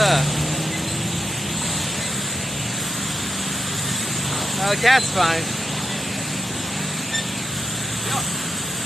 Uh. Oh, the cat's fine.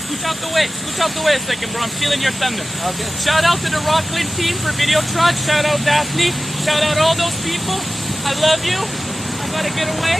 Scooch out the way. Scooch out the way a second, bro. I'm stealing your thunder. Okay. Shout out to the Rockland team for Video Trudge. Shout out Daphne. Shout out all those people. I love you. I gotta get away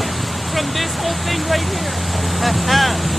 from this whole thing right here.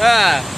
Ah.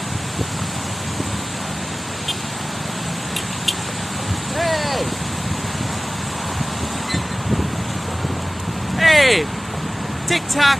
Hey! Hey! TikTok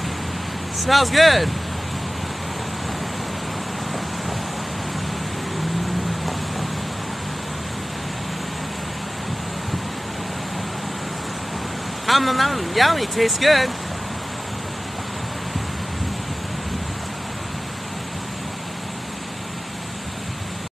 smells good. Nom nom, yummy, tastes good.